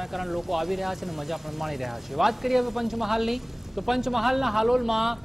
કારણે લોકો આવી રહ્યા છે અને મજા પણ માણી રહ્યા છે. વાત કરીએ હવે પંચમહાલની, તો પંચમહાલના હાલોલમાં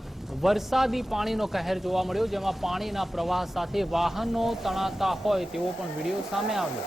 વરસાદી પાણીનો કહેર જોવા મળ્યો, જેમાં પાણીના પ્રવાહ સાથે વાહનો તણાતા હોય તેવો પણ વીડિયો સામે આવ્યો.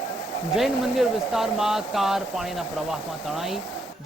જૈન મંદિર વિસ્તારમાં કાર પાણીના પ્રવાહમાં તણાઈ,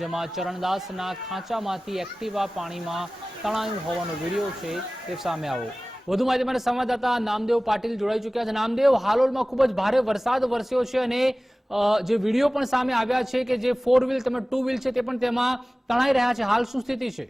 જેમાં ચરણદાસના ખાંચામાંથી એક્ટિવા પાણીમાં તણાયું હોવાનો વીડિયો છે તે સામે આવ્યો. વધુ માહિતી માટે સંવાદદાતા નામદેવ પાટીલ જોડાઈ ચુક્યા છે. નામદેવ, હાલોલમાં ખૂબ જ ભારે વરસાદ વરસ્યો છે અને જે વીડિયો પણ સામે આવ્યા છે કે જે ફોર વ્હીલ તમે ટુ વ્હીલ છે તે પણ તેમાં તણાઈ રહ્યા છે. હાલ શું સ્થિતિ છે?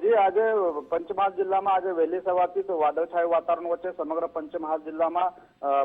જી, આજે પંચમહાલ જિલ્લામાં આજે વહેલી સવારથી તો વાદળછાયું વાતાવરણ વચ્ચે સમગ્ર પંચમહાલ જિલ્લામાં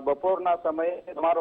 બપોરના સમયે ધોધમાર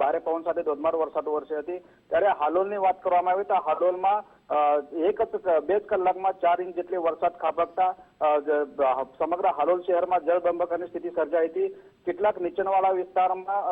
ભારે પવન સાથે ધોધમાર વરસાદ વરસી હતી. ત્યારે હાલોલની વાત કરવામાં આવી તો હાલોલમાં એક જ, બે જ કલાકમાં ચાર ઇંચ જેટલી વરસાદ ખાબકતા સમગ્ર હાલોલ શહેરમાં જળબંબાકારની સ્થિતિ સર્જાઈ હતી. કેટલાક નીચાણવાળા વિસ્તારમાં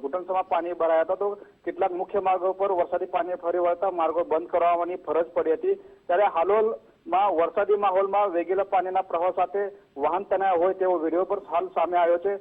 ઘૂંટણસમાં પાણી ભરાયા હતા તો કેટલાક મુખ્ય માર્ગો પર વરસાદી પાણી ફરી વળતા માર્ગો બંધ કરવાની ફરજ પડી હતી. ત્યારે હાલોલમાં વરસાદી માહોલમાં વેગેલા પાણીના પ્રવાહ સાથે વાહન તણાયા હોય તેવો વીડિયો પર હાલ સામે આવ્યો છે.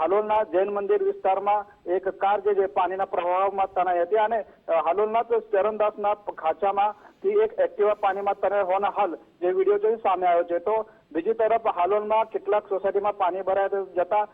હાલોલના જૈન મંદિર વિસ્તારમાં એક કાર જે પાણીના પ્રવાહમાં તણાઈ હતી અને હાલોલના ચરણદાસના ખાંચામાં થી એક એક્ટિવા પાણીમાં તરે હોવાના હાલ જે વીડિયો છે સામે આવ્યો છે તો બીજી તરફ હાલોલમાં કેટલાક સોસાયટીમાં પાણી ભરાયા જતા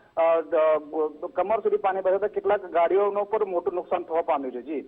કમર સુધી પાણી ભરાતા કેટલાક ગાડીઓનો પર મોટું નુકસાન થવા પામ્યું છે. જી.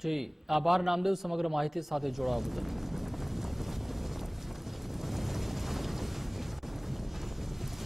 જી, આભાર. નામદેવ સમગ્ર માહિતી સાથે જોડાવા બદલ.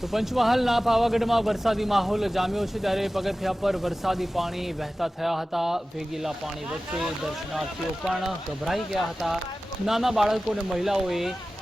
તો પંચમહાલના પાવાગઢમાં વરસાદી માહોલ જામ્યો છે ત્યારે પગથિયા પર વરસાદી પાણી વહેતા થયા હતા. ભેગીલા પાણી વચ્ચે દર્શનાર્થીઓ પણ ગભરાઈ ગયા હતા. નાના બાળકો અને મહિલાઓએ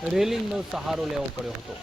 રેલિંગનો સહારો લેવો પડ્યો હતો.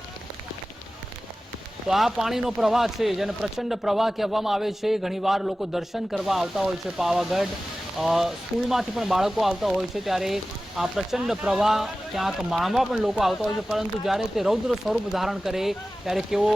તો આ પાણીનો પ્રવાહ છે, જેને પ્રચંડ પ્રવાહ કહેવામાં આવે છે. ઘણીવાર લોકો દર્શન કરવા આવતા હોય છે પાવાગઢ. સ્કૂલમાંથી પણ બાળકો આવતા હોય છે ત્યારે આ પ્રચંડ પ્રવાહ ક્યાંક માણવા પણ લોકો આવતા હોય છે, પરંતુ જ્યારે તે રૌદ્ર સ્વરૂપ ધારણ કરે ત્યારે કેવો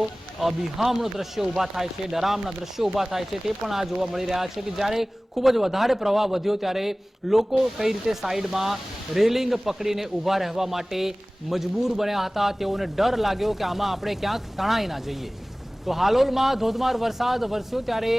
બિહામણો દ્રશ્ય ઊભા થાય છે ડરામના દ્રશ્યો ઊભા થાય છે, તે પણ આ જોવા મળી રહ્યા છે કે જ્યારે ખૂબ જ વધારે પ્રવાહ વધ્યો ત્યારે લોકો કઈ રીતે સાઈડમાં રેલિંગ પકડીને ઊભા રહેવા માટે મજબૂર બન્યા હતા, તેઓને ડર લાગ્યો કે આમાં આપણે ક્યાંક તણાઈ ના જઈએ. તો હાલોલમાં ધોધમાર વરસાદ વરસ્યો ત્યારે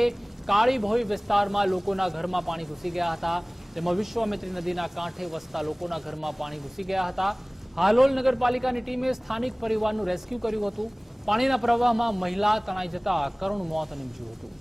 કાળી ભોઈ વિસ્તારમાં લોકોના ઘરમાં પાણી ઘૂસી ગયા હતા. તેમાં વિશ્વામિત્રી નદીના કાંઠે વસતા લોકોના ઘરમાં પાણી ઘૂસી ગયા હતા. હાલોલ નગરપાલિકાની ટીમે સ્થાનિક પરિવારનું રેસ્ક્યુ કર્યું હતું. પાણીના પ્રવાહમાં મહિલા તણાઈ જતા કરુણ મોત નીપજ્યું હતું.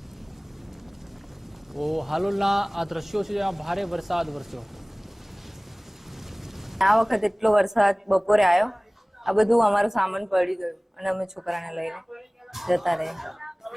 હાલોલના આ દ્રશ્યો છે જ્યાં ભારે વરસાદ વરસ્યો હતો. આ વખત એટલો વરસાદ બપોરે આવ્યો. આ બધું અમારો સામાન પડી ગયું અને અમે છોકરાને લઈને જતા રહ્યા.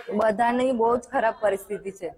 બધાની બહુ જ ખરાબ પરિસ્થિતિ છે.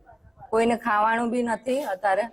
કોઈને ખાવાનું બી નથી, અત્યારે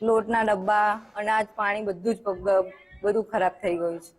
લોટના ડબ્બા, અનાજ, પાણી બધું જ બધું ખરાબ થઈ ગયું છે.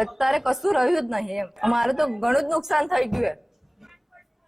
અત્યારે કશું રહ્યું જ નહીં એમ. અમારે તો ઘણું જ નુકસાન થઈ ગયું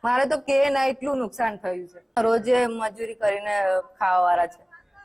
મારે તો કે ના એટલું નુકસાન થયું છે. રોજે મજૂરી કરીને ખાવા વાળા છે.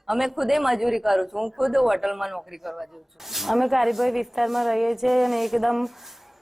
અમે ખુદે મજૂરી કરું છું. હું ખુદ હોટલમાં નોકરી કરવા જઉં છું. અમે કારીભાઈ વિસ્તારમાં રહીએ છીએ અને એકદમ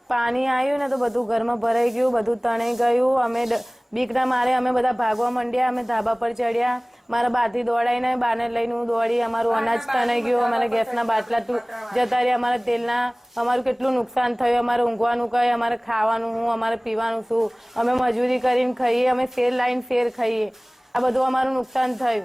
પાણી આવ્યું ને તો બધું ઘરમાં ભરાઈ ગયું બધું તણાઈ ગયું. અમે બીકના મારે અમે બધા ભાગવા માંડ્યા અમે ધાબા પર ચડ્યા. મારા બારથી દોડાઈને બાને લઈને હું દોડી અમારું અનાજ તણાઈ ગયું અમારા ગેસના બાટલા તું જતા રહ્યા અમારા તેલના અમારું કેટલું નુકસાન થયું અમારે ઊંઘવાનું કઈ અમારે ખાવાનું હું અમારે પીવાનું શું? અમે મજૂરી કરીને ખાઈએ અમે શેર લાઈન ફેર ખાઈએ. આ બધું અમારું નુકસાન થયું.